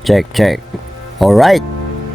Check, check. Alright!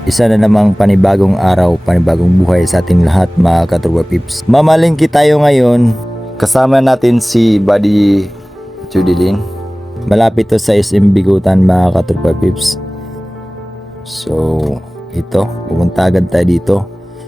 Isa na namang panibagong araw, panibagong buhay sa ating lahat mga katurba pips. Mamalingki tayo ngayon. Kasama natin si Buddy Judilyn. Malapit to sa SM Bigutan mga katurba pips. So, ito, pumunta agad tayo dito.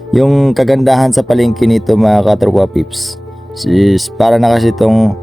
Yung kagandahan sa palengke nito mga katurba pips is para na kasi itong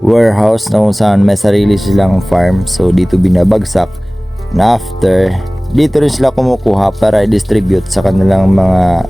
warehouse na kung saan may sarili silang farm. So, dito binabagsak na after dito rin sila kumukuha para i-distribute sa kanilang mga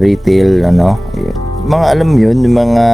retail ano. Mga alam yun mga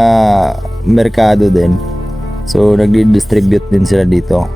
merkado din. So nagdi-distribute din sila dito.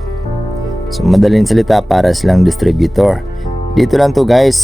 So madaling salita para silang distributor. Dito lang to guys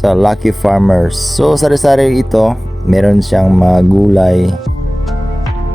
sa Lucky Farmers. So sari-sari ito meron siyang mga gulay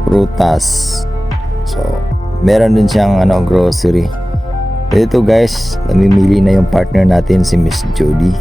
prutas. So meron din siyang ano grocery ito guys, namimili na yung partner natin si Miss Jody.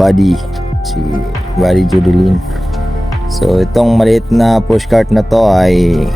Buddy, si Buddy Jodilyn. So itong maliit na pushcart na to ay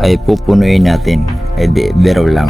ay pupunuin natin. Eh di, biro lang.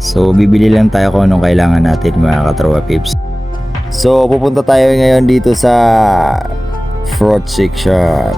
So bibili lang tayo kung anong kailangan natin mga katropa pips. So pupunta tayo ngayon dito sa fruit section.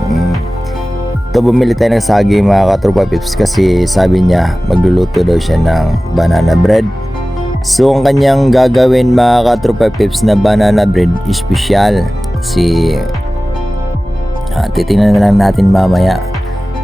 Ito bumili tayo ng saging mga katropa pips kasi sabi niya magluluto daw siya ng banana bread. So ang kanyang gagawin mga katropa pips na banana bread special si ah, titingnan na lang natin mamaya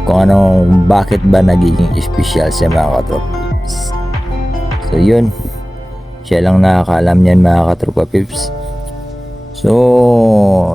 kung anong bakit ba nagiging special siya mga katropa pips. So yun, siya lang nakakaalam niyan mga katropa pips. So,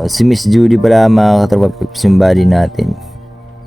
si Miss Judy pala mga katropa pips yung body natin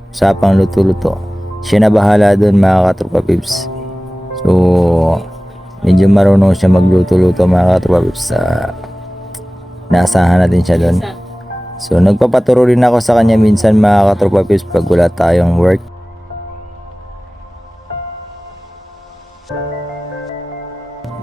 usapang luto-luto. Siya na bahala doon mga katropa pips. So, medyo marunong siya magluto-luto mga katropa pips. Sa naasahan natin siya doon. So, nagpapaturo rin ako sa kanya minsan mga katropa pips pag wala tayong work.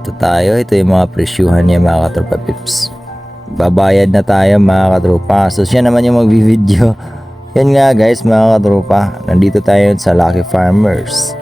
Ito tayo, ito yung mga presyuhan niya mga katropa pips. Babayad na tayo mga katropa. So, siya naman yung magvi-video. Yan nga guys mga katropa, nandito tayo sa Lucky Farmers.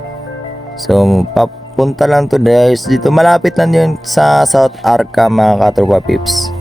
So papunta lang to guys, dito malapit lang yun sa South Arca mga katropa pips.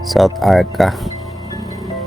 South Arca.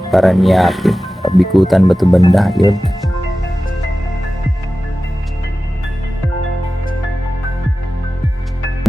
Paranaque. Bikutan ba to banda? Yun.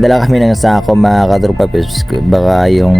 Dala kami ng sako mga katropa pips. Baka yung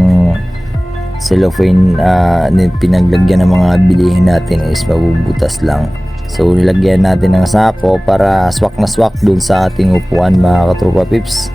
cellophane uh, pinaglagyan ng mga bilihin natin is mabubutas lang. So nilagyan natin ng sako para swak na swak dun sa ating upuan mga katropa pips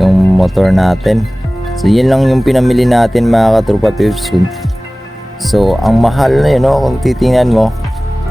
yung motor natin. So yun lang yung pinamili natin mga katropa pips so ang mahal na yun no? kung titingnan mo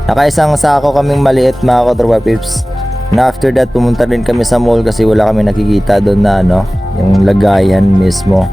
nakaisang sako kaming maliit mga katropa pips na after that pumunta rin kami sa mall kasi wala kami nakikita doon na no yung lagayan mismo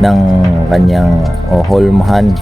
ng kanyang o holmahan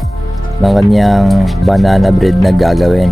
ng kanyang banana bread na gagawin.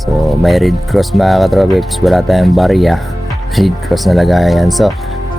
So, may Red Cross mga katropips. Wala tayong barya. Red Cross na lagayan. So,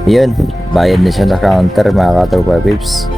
yun. Bayad na siya na counter mga katropips.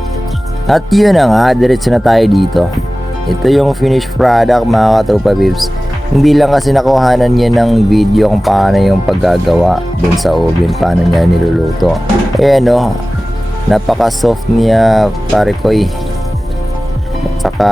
At yun na nga. Diretso na tayo dito. Ito yung finished product mga katropips. Hindi lang kasi nakuhanan niya ng video kung paano yung paggagawa dun sa oven. Paano niya niluluto. Ayan o napaka soft niya pare ko eh. Saka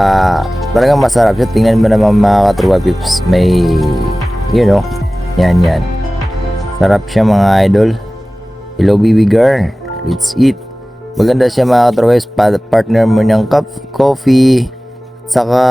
talagang masarap siya. Tingnan mo naman mga katruba pips may you know yan yan. Sarap siya mga idol. Hello baby girl. Let's eat. Maganda siya mga katruba pips partner mo ng cup coffee saka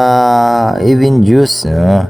even juice no?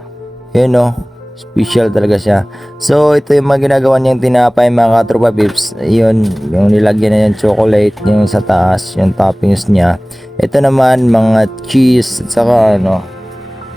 yun no special talaga siya. So, ito yung mga ginagawa niyang tinapay mga katropa pips. Yun, yung nilagyan na yung chocolate, yung sa taas, yung toppings niya. Ito naman, mga cheese, at saka ano.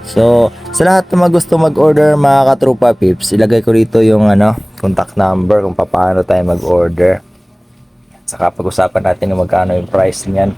So, sa lahat mga gusto mag-order mga katropa pips, ilagay ko rito yung ano, contact number kung paano tayo mag-order. Saka pag-usapan natin kung magkano yung price niyan.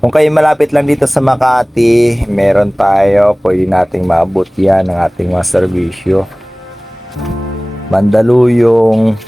Kung kayo malapit lang dito sa Makati, meron tayo, pwede nating maabot yan ng ating mga serbisyo. Mandaluyong.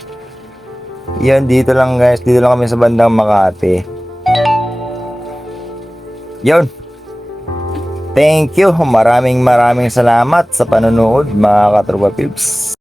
Yan, dito lang guys. Dito lang kami sa bandang Makati. Yun. Thank you. Maraming maraming salamat sa panonood mga katropa pips.